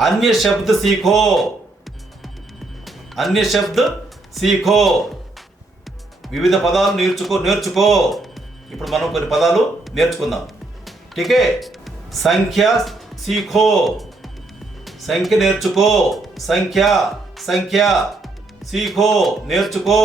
अन्य शब्द सीखो अन्य शब्द सीखो వివిధ పదాలు నేర్చుకో నేర్చుకో ఇప్పుడు మనం కొన్ని పదాలు నేర్చుకుందాం ఠీకే సంఖ్య సీఖో సంఖ్య నేర్చుకో సంఖ్య సంఖ్య సీఖో నేర్చుకో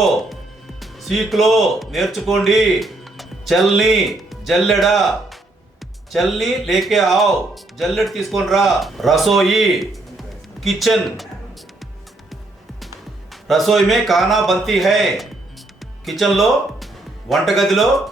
సీక్లో నేర్చుకోండి చల్ని జల్లెడ చల్ని లేకే ఆవ్. జల్లెట్ తీసుకొని రా. రసోయి కిచెన్. రసోయి మే కానా బంతి హై. కిచెన్లో వంటగదిలో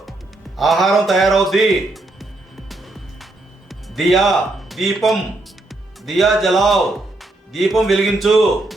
ఆహారం తయారవుద్ది. దియా దీపం. దియా జలావ్. దీపం వెలిగించు.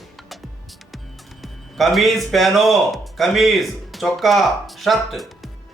కమీజ్ ప్యానో కమీజ్ చొక్కా షర్ట్.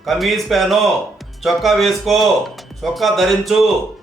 కమీజ్ ప్యానో చొక్కా వేసుకో. చొక్క ధరించు.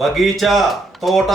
బగీచా తోట.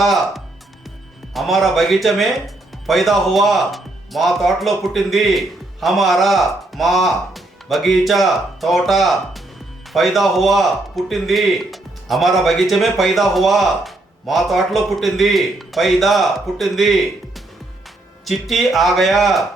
అమారా బగీచమే పైదా హువా. మా తోటలో పుట్టింది హమారా మా బగీచా తోట. పైదా హువా పుట్టింది అమారా బగీచమే పైదా హువా. మా తోటలో పుట్టింది పైదా పుట్టింది. చిట్టి ఆగయా.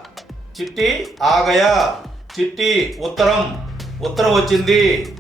చిట్టి ఆగయా. చిట్టి ఉత్తరం. ఉత్తరం వచ్చింది.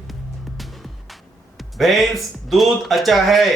భైన్స్ దూద్ అచ్చా హై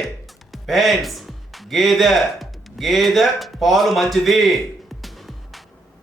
భైన్స్ గేదె గేదె పాలు మంచిది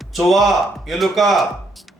చువా ఎలుక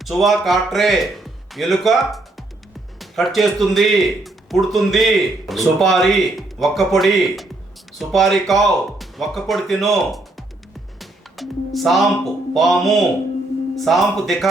చువా కాట్రే ఎలుక కట్ చేస్తుంది పుడుతుంది సుపారి ఒక్కపొడి సుపారి కావ్ ఒక్కపొడి తిను సాంపు పాము సాంపు దిఖ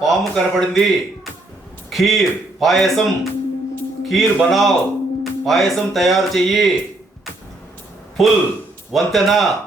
పాము కనపడింది ఖీర్ పాయసం ఖీర్ బనావ్ పాయసం తయారు చెయ్యి. పుల్ వంతెన.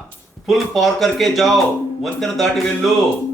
పుల్ పార్కర్కే జావ్ వంతెన దాటి వెళ్ళు.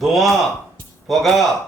ధువా పొగ.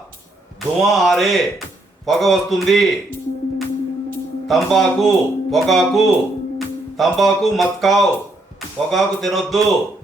ధువా ఆరే పొగ వస్తుంది. తంబాకు పొగాకు. తంబాకు మత్కావ్ పొగాకు తినొద్దు.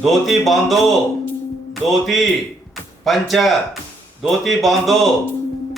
ధోతి బాంధో ధోతి పంచ ధోతి బాంధో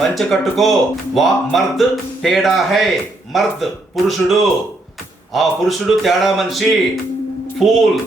పంచ కట్టుకో. వా మర్ద్ తేడా హై. మర్ద్ పురుషుడు. ఆ పురుషుడు తేడా మనిషి. ఫూల్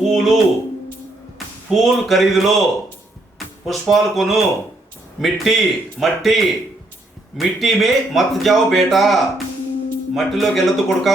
పూలు. ఫూల్ ఖరీదులో. పుష్పాలు కొను. మిట్టి మట్టి. మిట్టి మే మత్ జావు బేటా. మట్టిలోకి వెళ్ళదు కొడుక.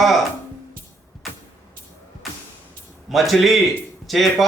మచిలీ చేప.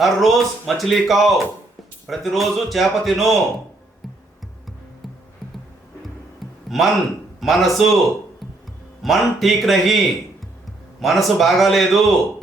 హర్ రోజ్ మచిలీ కావ్. ప్రతిరోజు చేప తిను. మన్ మనసు. మన్ ఠీక్ నహి. మనసు బాగాలేదు.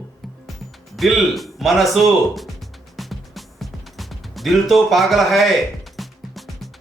దిల్ మనసు. దిల్తో పాగల హై.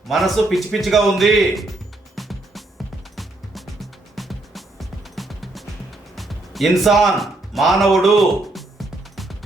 మనసు పిచ్చి పిచ్చిగా ఉంది. ఇన్సాన్ మానవుడు.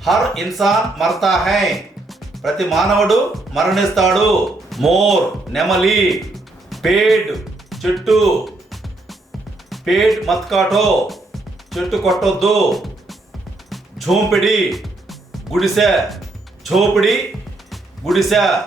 హర్ ఇన్సాన్ మర్తా హై. ప్రతి మానవుడు మరణిస్తాడు. మోర్ నెమలి. పేడ్ చెట్టు. పేట్ మత్కాటో చెట్టు కొట్టొద్దు. ఝోంపిడి. గుడిసె. ఝోపిడి. గుడిసె.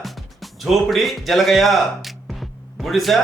ఝోపిడి జలగయ. గుడిసె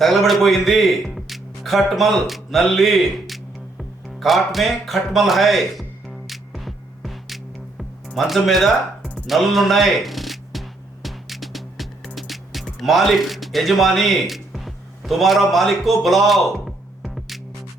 తగలబడిపోయింది. ఖట్మల్ నల్లి. కాట్ మే ఖట్మల్ హై. మంచం మీద నల్లులున్నాయి మాలిక్ యజమాని. తుమారా మాలిక్కు బులావ్.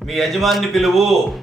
మీ యజమానిని పిలువు.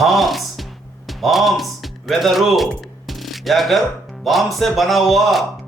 బాంబ్స్ బాంబ్స్ వెదరు. యాగర్ బాంబ్ బనావా.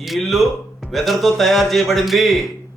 ఈ ఇల్లు వెదర్తో తయారు చేయబడింది.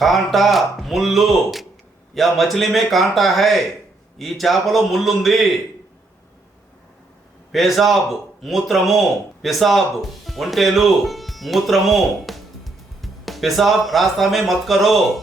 కాంటా ముళ్ళు. యా మచిలీమే కాంటా హై. ఈ చేపలో ముళ్ళుంది. పేసాబ్ మూత్రము పిసాబ్ ఒంటేలు మూత్రము. పిసాబ్ రాస్తామే మత్కరో.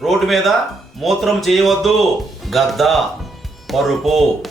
రోడ్డు మీద మూత్రం చేయవద్దు. గద్ద పరుపు.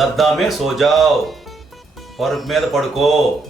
గద్దామే సోజావ్. పరుపు మీద పడుకో.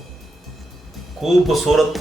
కూపు సూరత్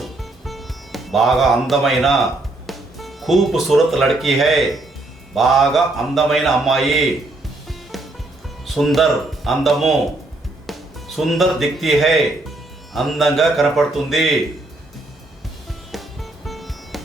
బాగా అందమైన. కూపు సూరత్ లడ్కీ హై బాగా అందమైన అమ్మాయి. సుందర్ అందము. సుందర్ దిక్తి హై. అందంగా కనపడుతుంది.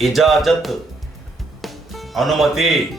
ఇజాజత్ అనుమతి.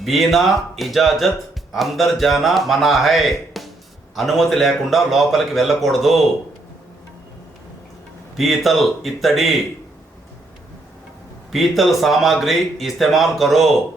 బీనా ఇజాజత్ అందర్ జానా మనా హై. అనుమతి లేకుండా లోపలికి వెళ్ళకూడదు. పీతల్ ఇత్తడి. పీతల్ సామాగ్రి ఇస్తేమాల్ కరో.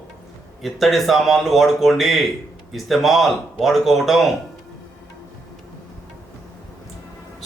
ఇత్తడి సామాన్లు వాడుకోండి. ఇస్తేమాల్ వాడుకోవటం.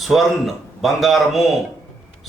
స్వర్ణ్ బంగారము.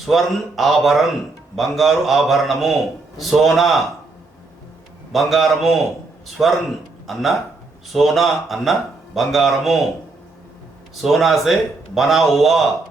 స్వర్ణ్ ఆభరణ్ బంగారు ఆభరణము. సోనా బంగారము. స్వర్ణ్ అన్న సోనా అన్న బంగారము. సోనాసే బనా ఓవా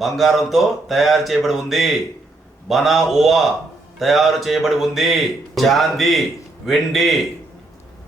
బంగారంతో తయారు చేయబడి ఉంది. బనా ఓవా తయారు చేయబడి ఉంది. చాందీ వెండి.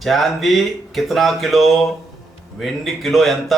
చాందీ కితనా కిలో? వెండి కిలో ఎంత?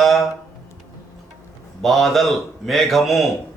బాదల్ మేఘము.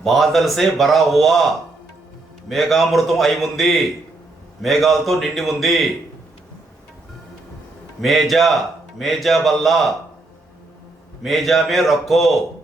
బాదల్సే బరా హువా మేఘామృతం అయి ఉంది మేఘాలతో నిండి ఉంది. మేజా మేజా బల్ల. మేజా మే రక్కో.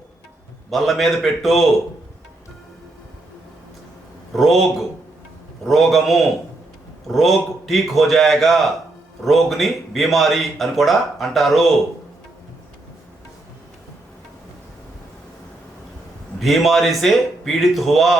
బల్ల మీద పెట్టు. రోగ్ రోగము. రోగ్ ఠీక్ హో జాయేగా. రోగ్ని బీమారి అని కూడా అంటారు. बीमारी से पीड़ित हुआ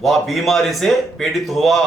वह बीमारी से పీడిత్ హువా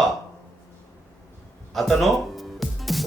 అతను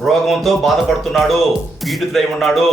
రోగంతో బాధపడుతున్నాడు పీడితుడై ఉన్నాడు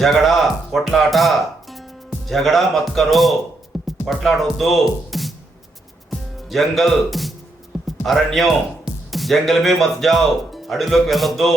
జగడ కొట్లాట జగడ మత్కరో కొట్లాడొద్దు జంగల్ అరణ్యం జంగల్ మే మత్ జావ్ అడవిలోకి వెళ్ళొద్దు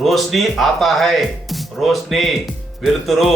రోష్ని ఆతా హై రోష్ని వెలుతురు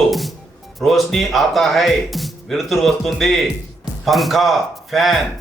రోష్ని ఆతా హై వెలుతురు వస్తుంది. పంఖా ఫ్యాన్.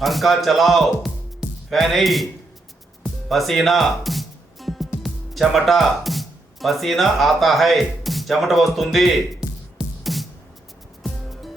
పంఖా చలావ్. ఫ్యాన్ అయ్యి పసీనా. చెమట. పసీనా ఆతా హై చెమట వస్తుంది.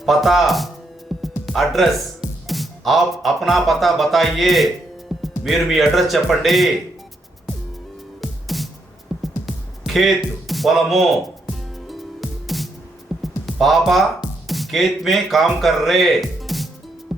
పతా. అడ్రస్. ఆప్ అప్నా పతా బతాయే. మీరు మీ అడ్రస్ చెప్పండి. ఖేత్ పొలము. పాప ఖేత్ మే కామ్ కర్రే.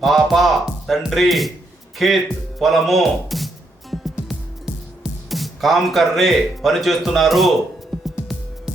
పాప తండ్రి ఖేత్ పొలము. కామ్ కర్రే పని చేస్తున్నారు.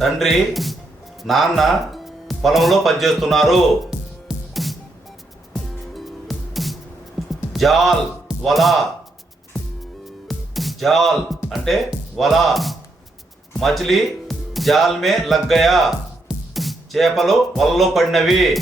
తండ్రి నాన్న పొలంలో పనిచేస్తున్నారు జాల్ వల. జాల్ అంటే వల. మచిలీ జాల్ మే లగ్గయా. చేపలు వలలో పడినవి.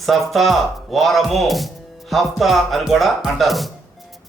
సప్తా వారము హఫ్తా అని కూడా అంటారు.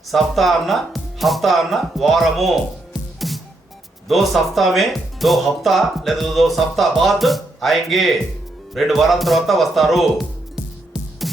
సప్తా అన్న హఫ్తా అన్న వారము. దో సప్తామే దో హఫ్తా లేదా దో సప్తా బాద్ ఆయంగే రెండు వారాల తర్వాత వస్తారు.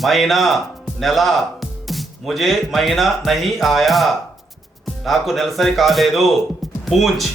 మైనా నెల ముజే మైనా నహి ఆయా. నాకు నెలసరి కాలేదు. పూంచ్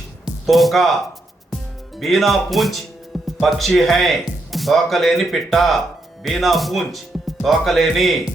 తోక. బీనా పూంచ్ పక్షి హై తోకలేని పిట్ట. బీనా పూంచ్ తోకలేని.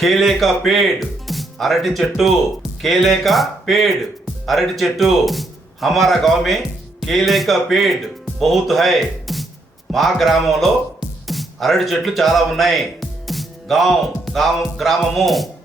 కేలేక పేడ్ అరటి చెట్టు. కేలేక పేడ్ అరటి చెట్టు. హమారా గావ్ మే పేడ్ బహుత్ హై. మా గ్రామంలో అరటి చెట్లు చాలా ఉన్నాయి. గాం గ్రామము.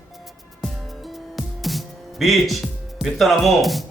బీచ్ విత్తనము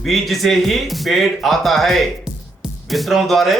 బీజ్ సే హీ పేడ్ ఆతా హై విత్తనం ద్వారా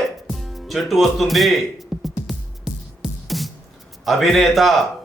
చెట్టు వస్తుంది. అభినేత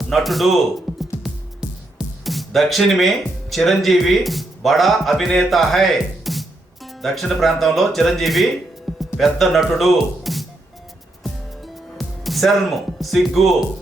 నటుడు దక్షిణ మే చిరంజీవి బడా అభినేత హై. దక్షిణ ప్రాంతంలో చిరంజీవి పెద్ద నటుడు. శర్మ్ సిగ్గు.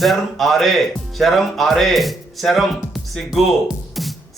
శర్మ్ ఆరే. శరం ఆరే. శరం సిగ్గు.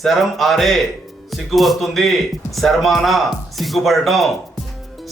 శరం ఆరే సిగ్గు వస్తుంది. శర్మానా సిగ్గుపడటం.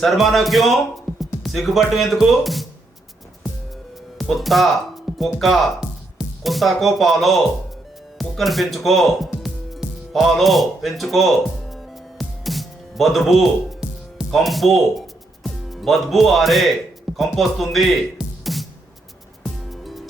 శర్మానోగ్యం సిగ్గుపడటం ఎందుకు? కుత్త కుక్క కుత్తకో పాలో. కుక్కను పెంచుకో. పాలో పెంచుకో. బదుబు కంపు. బద్బు ఆరే కంపు వస్తుంది.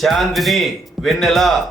చాందిని వెన్నెల.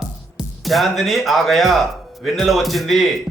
చాందిని ఆగయ. వెన్నెల వచ్చింది.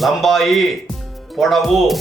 లంబాయి పొడవు.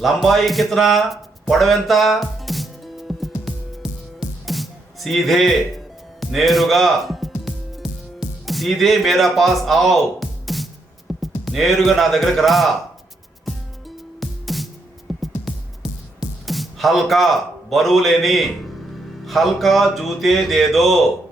లంబాయి కితన పొడవెంత సీధే నేరుగా. సీధే మేరా పాస్ ఆవ్. నేరుగా నా దగ్గరకు రా. హల్కా బరువు లేని. హల్కా జూతే దేదో.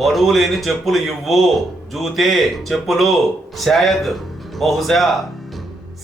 బరువు లేని చెప్పులు ఇవ్వు. జూతే చెప్పులు సయద్ బహుశా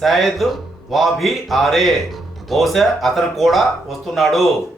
శాయద్ వాభి ఆరే. బహుశా అతను కూడా వస్తున్నాడు.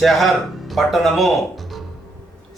షహర్ పట్టణము.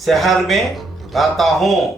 షహర్ మే రాతాహు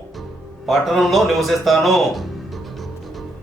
పట్టణంలో నివసిస్తాను.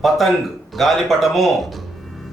పతంగ్ గాలిపటము.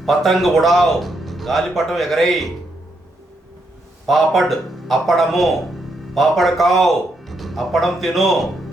పతంగ్ ఉడావ్ గాలిపటం ఎగరై పాపడ్ అప్పడము. పాపడకావ్ అప్పడం తిను.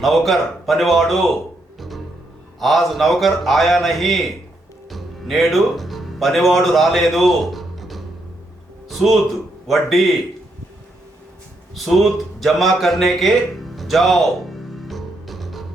నౌకర్ పనివాడు. ఆజ్ నౌకర్ ఆయా నహి. నేడు పనివాడు రాలేదు. సూద్ వడ్డీ. సూద్ జమా కర్నేకే జావ్.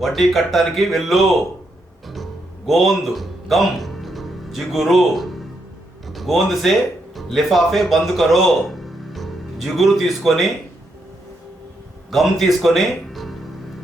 వడ్డీ కట్టడానికి వెళ్ళు. గోంద్ గమ్ జిగురు. గోంద్ సే లిఫాఫే బంద్ కరో. జిగురు తీసుకొని గమ్ తీసుకొని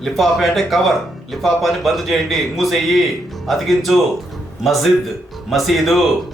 లిఫాఫే అంటే కవర్. లిఫాఫాని బంద్ చేయండి మూసేయి అతికించు. మస్జిద్ మసీదు.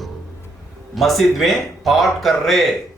మసీద్ మే పాట్ కర్రే.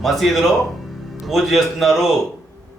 మసీదులో పూజ చేస్తున్నారు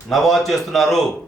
నవాజ్ చేస్తున్నారు.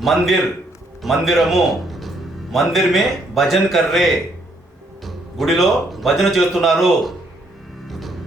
మందిర్ మందిరము. మందిర్ మే భజన్ కర్రే. గుడిలో భజన చేస్తున్నారు.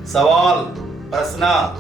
సవాల్ ప్రశ్న.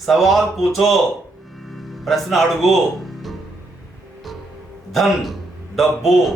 సవాల్ పూచో ప్రశ్న అడుగు. ధన్ డబ్బు.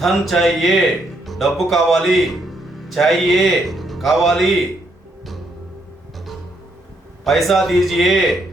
ధన్ చాయే డబ్బు కావాలి. చాయే కావాలి. పైసా దీజియే.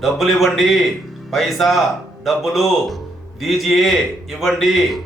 డబ్బులు ఇవ్వండి. పైసా డబ్బులు దీజియే ఇవ్వండి.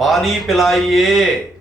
పానీ పిలాయియే.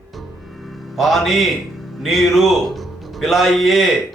పానీ నీరు పిలాయియే.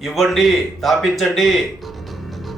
ఇవ్వండి తాపించండి.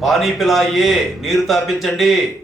పానీ పిలాయియే నీరు తాపించండి.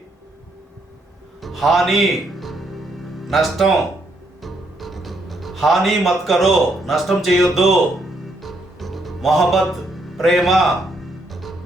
హాని నష్టం. హాని మత్కరు నష్టం చేయొద్దు. మొహమ్మద్ ప్రేమ.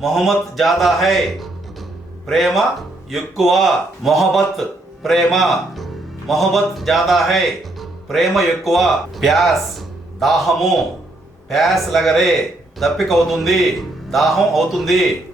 మొహమ్మద్ జాదా హై. ప్రేమ ఎక్కువ. మొహబత్ ప్రేమ. మొహబత్ జాదా హై. ప్రేమ ఎక్కువ. ప్యాస్ దాహము. ప్యాస్ లగరే తప్పికవుతుంది దాహం అవుతుంది.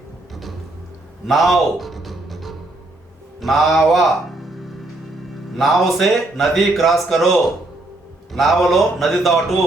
నావ్ నావ నావ్ సే నది క్రాస్ కరో నావలో నది దాటు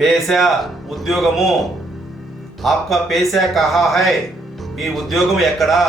పేసా ఉద్యోగము ఆప్కా పేసా కహా హై మీ ఉద్యోగం ఎక్కడా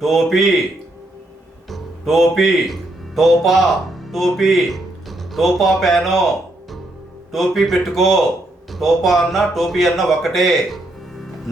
టోపీ టోపీ టోపా టోపీ టోపా పేనో టోపీ పెట్టుకో టోపా అన్న టోపీ అన్న ఒకటే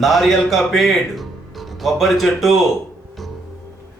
నారియల్ కా పేడ్ కొబ్బరి చెట్టు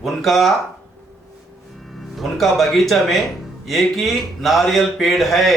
ఉన్కా उनका बगीचा में एक ही नारियल पेड़ है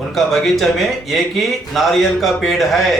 उनका बगीचा में एक ही नारियल का पेड़ है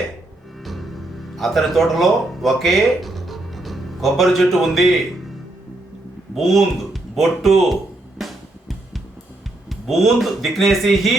అతని తోటలో ఒకే కొబ్బరి చెట్టు ఉంది బూంద్ బొట్టు బూంద్ దిక్నే से ही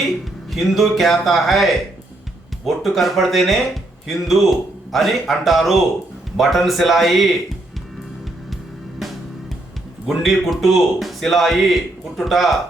హిందూ క్యాతా హై. బొట్టు కనపడితేనే హిందూ అని అంటారు. బటన్ సిలాయి. గుండి కుట్టు సిలాయి కుట్టుట.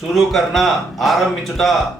సురూకర్ణ ఆరంభించుట.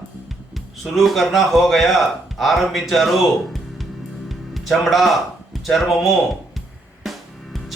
సురూకర్ణ హోగయ ఆరంభించారు. చెమడా చర్మము.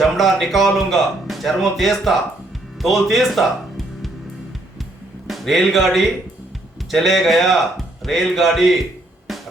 చెమడా నికాలుంగ చర్మం తీస్తా తోల్ తీస్తా. రేల్గాడి చలే గయా రైల్ గాడి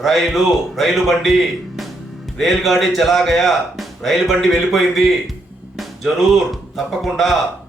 రైలు రైలు బండి. రైల్ గాడి చలా గయా రైలు బండి వెళ్ళిపోయింది. జరూర్ తప్పకుండా.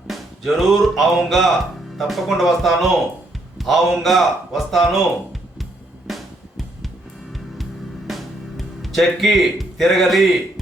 జరూర్ ఆవుంగా. తప్పకుండా వస్తాను. ఆవుంగా వస్తాను. చెక్కి తిరగలి.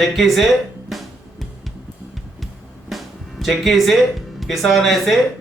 చెక్కిసే. చెక్కిసే పిసానేసే.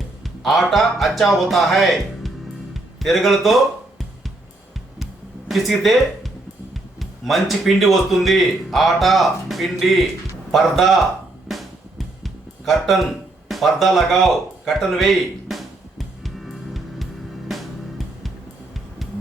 आटा अच्छा होता है తిరగలతో పిసికితే మంచి పిండి వస్తుంది ఆట పిండి పర్దా కర్టన్ పర్దా లగావ్ కర్టన్ వేయి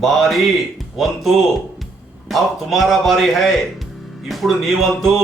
బారీ వంతు అబ్ తుమారా బారీ హై ఇప్పుడు నీ వంతు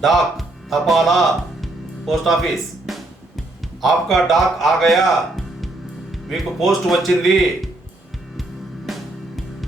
डाक थपाला పోస్ట్ ఆఫీస్ ఆప్కా డాక్ ఆగయా మీకు పోస్ట్ వచ్చింది.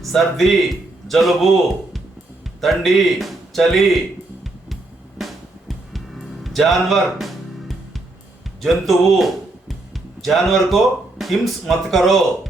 సర్ది జలుబు తండి చలి జాన్వర్ జంతువు. జాన్వర్కు హింస్ మత్ కరో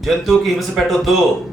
జంతువుకి హింస పెట్టొద్దు.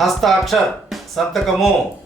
హస్తాక్షర్ సంతకము.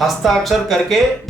హస్తాక్షర్ కరికే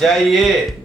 జాయియే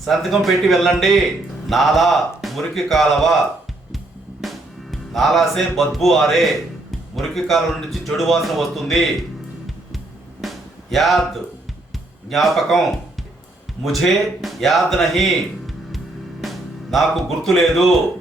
సంతకం పెట్టి వెళ్ళండి. నాలా మురికి కాలవ. నాలాసే బద్బు ఆరే. మురికి కాలం నుంచి చెడు వాసన వస్తుంది. యాద్ జ్ఞాపకం. ముఝే యాద్ నహి. నాకు గుర్తు లేదు.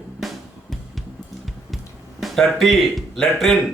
టట్టి లెట్రిన్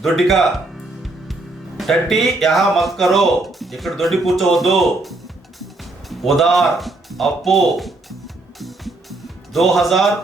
దొడ్డిక. టట్టి యహా మస్కరో. ఇక్కడ దొడ్డి కూర్చోవద్దు. ఉదార్ అప్పు దో హజార్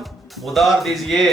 ఉదార్ దీజియే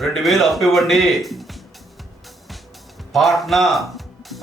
రెండు వేలు అప్పు ఇవ్వండి పాట్నా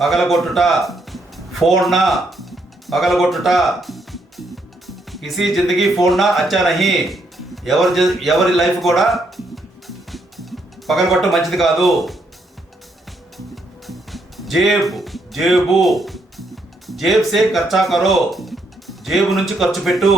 పగలగొట్టుట ఫోన్నా పగలగొట్టుట కిసి జిందగీ ఫోన్నా అచ్చా నహి ఎవరి ఎవరి లైఫ్ కూడా పగలగొట్ట మంచిది కాదు జేబ్ జేబు జేబ్ సే ఖర్చా కరో జేబు నుంచి ఖర్చు పెట్టు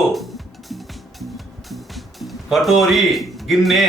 కటోరీ గిన్నె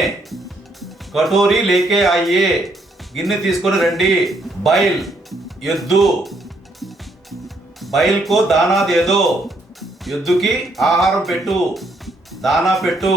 కటోరీ లేకే అయ్యే గిన్నె తీసుకొని రండి బైల్ ఎద్దు బైల్కో దానా దేదో ఎద్దుకి ఆహారం పెట్టు దానా పెట్టు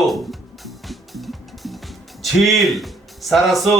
झील सरसु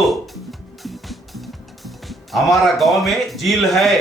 हमारा गांव में झील है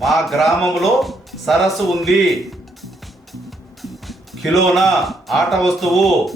మా గ్రామంలో సరస్సు ఉంది కిలోన ఆట వస్తువు.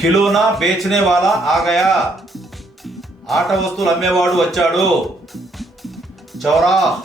కిలోన బేచనే వాళ్ళ ఆగయా. ఆట వస్తువులు అమ్మేవాడు వచ్చాడు. చౌరా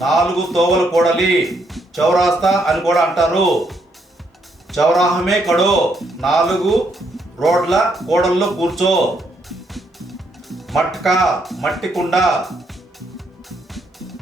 నాలుగు తోవలు కూడలి. చౌరాస్తా అని కూడా అంటారు. చౌరాహమే కడో నాలుగు రోడ్ల కూడల్లో కూర్చో. మట్కా మట్టి కుండ.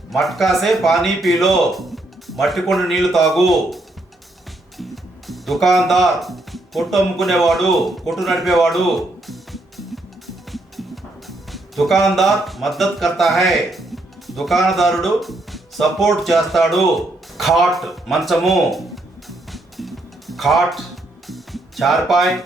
మట్కాసే పానీ పీలో మట్టి కుండ నీళ్ళు తాగు. దుకాందార్ కొట్టు అమ్ముకునేవాడు కొట్టు నడిపేవాడు. దుకాందార్ మద్దత్ కర్తా హై. దుకాణదారుడు సపోర్ట్ చేస్తాడు. ఖాట్ మంచము. ఖాట్ చార్పాయ్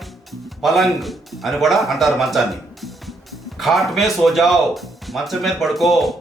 పలంగ్ అని కూడా అంటారు మంచాన్ని. ఖాట్ మే సోజావ్ మంచం మీద పడుకో.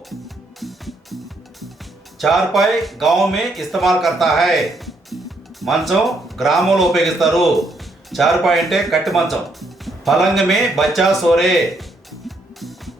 చార్పాయ్ గావ్ మే ఇస్తమాల్ కర్తా హై మంచం గ్రామంలో ఉపయోగిస్తారు చార్పాయ్ అంటే కట్టి మంచం పలంగ మే బచ్చా సోరే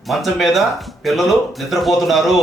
మంచం మీద పిల్లలు నిద్రపోతున్నారు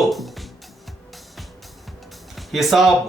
హిసాబ్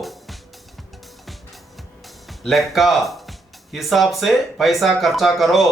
లెక్క హిసాబ్ సే పైసా ఖర్చా కరో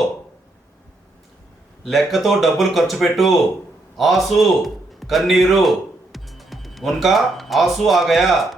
లెక్కతో డబ్బులు ఖర్చు పెట్టు ఆసు కన్నీరు ఉన్కా ఆసు ఆగయా.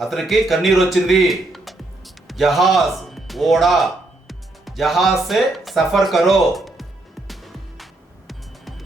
అతనికి కన్నీరు వచ్చింది జహాజ్ ఓడా. జహాజ్ సే సఫర్ కరో.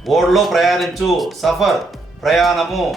ఓడలో ప్రయాణించు సఫర్ ప్రయాణము.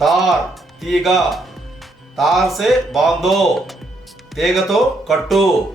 తార్ తీగ. తార్ సే బాందో. తీగతో కట్టు.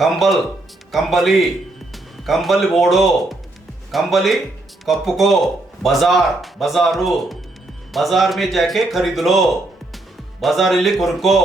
కంబల్ కంబలి. కంబలి ఓడో. కంబలి కప్పుకో బజార్ బజారు బజార్ మే జాకే ఖరీదులో బజార్ వెళ్ళి కొనుక్కో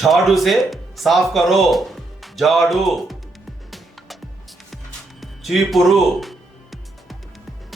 झाड़ू से साफ करो झाड़ू చీపురు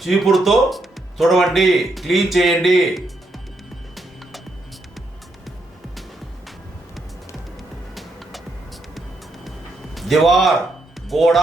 చీపురుతో తుడవండి క్లీన్ చేయండి దీవార్ గోడ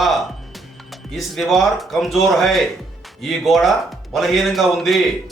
ఇస్ దివార్ కమ్జోర్ హై. ఈ గోడ బలహీనంగా ఉంది.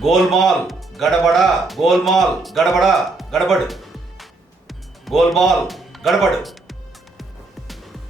గోల్మాల్ గడబడ గోల్మాల్ గడబడ గడబడు. గోల్మాల్ గడబడు.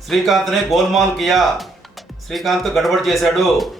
శ్రీకాంత్నే గోల్మాల్ కియా. శ్రీకాంత్ గడబడ్ చేశాడు.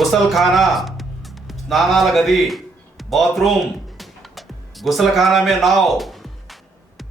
గుసల్ ఖానా స్నానాల గది బాత్రూమ్. గుసల్ ఖానా మే నావ్.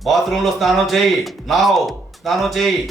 బాత్రూంలో స్నానం చేయి. నావ్ స్నానం చేయి.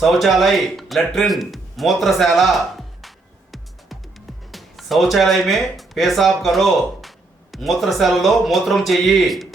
శౌచాలయ లెట్రిన్ మూత్రశాల. శౌచాలయమే పేసాబ్ కరో మూత్రశాలలో మూత్రం చెయ్యి.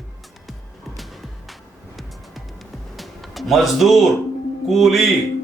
మజ్దూర్ కూలీ.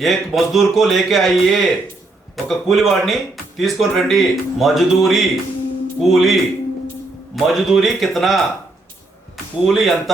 ఏక్ మజ్దూర్కు లేకే అయ్యే. ఒక కూలివాడిని తీసుకొని రండి. మజ్దూరి కూలీ. మజ్దూరి కితనా? కూలి ఎంత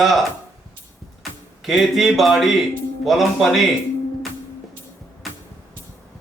ఖేతీ బాడి పొలం పని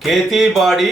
खेती बाड़ी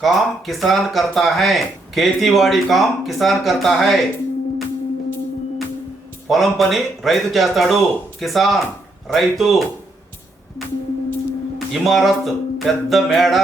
काम किसान करता है खेती बाड़ी काम కిసాన్ करता है పొలం పని రైతు చేస్తాడు కిసాన్ రైతు ఇమారత్ పెద్ద మేడ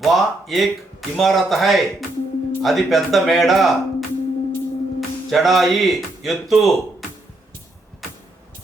వా ఏక్ ఇమారత్ హై అది పెద్ద మేడ చడాయి ఎత్తు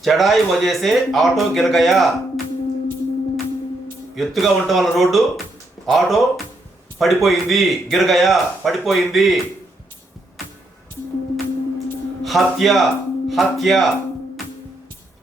చడాయి వజేసే ఆటో గిరగయా ఎత్తుగా ఉండటం వల్ల రోడ్డు ఆటో పడిపోయింది. గిరగయ పడిపోయింది. హత్య హత్య.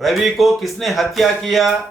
రవికో కిస్నే హత్య కియా.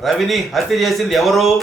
రవిని హత్య చేసింది ఎవరు?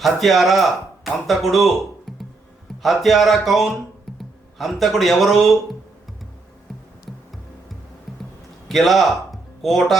హత్యారా? హంతకుడు. హత్యారా కౌన్? హంతకుడు ఎవరు? కిలా కోట.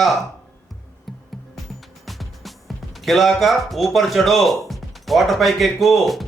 కిలాక ఊపర్చడు కోటపైకెక్కు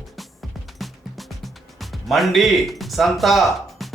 మండి సంత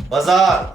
బజార్.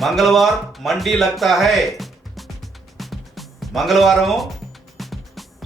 మంగళవారం మండి లగ్తా హై. మంగళవారం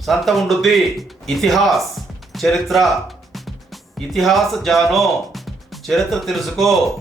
సంత ఉండుద్ది. ఇతిహాస్ చరిత్ర. ఇతిహాస్ జానో చరిత్ర తెలుసుకో.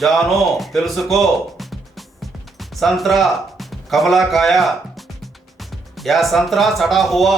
జానో తెలుసుకో. సంత్రా కమలాకాయ యా సంత్రా సడాహువా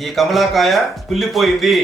ఈ కమలాకాయ కుళ్ళిపోయింది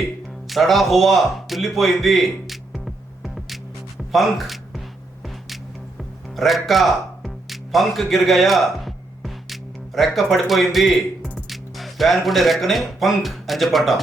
సడాహువా కుళ్ళిపోయింది పంక్ రెక్క పంక్ గిరిగయ రెక్క పడిపోయింది ఫ్యాన్ రెక్కని పంక్ అని చెప్పంటాం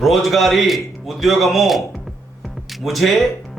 రోజుగారి ఉద్యోగము ముఝే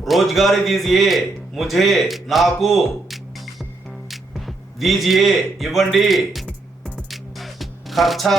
రోజ్గారీ దీజియే ముఝే నాకు దీజియే ఇవ్వండి ఖర్చా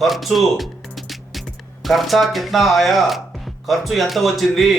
ఖర్చు ఖర్చా కిత్నా ఆయా ఖర్చు ఎంత వచ్చింది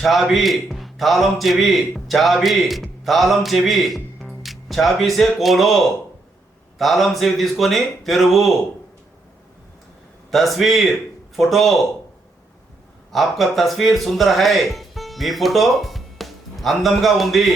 చాబి తాళం చెవి చాబీ తాళం చెవి చాబీసే కోలో తాళం చెవి తీసుకొని తెరువు తస్వీర్ ఫోటో ఆప్కా తస్వీర్ సుందర హై మీ ఫోటో అందంగా ఉంది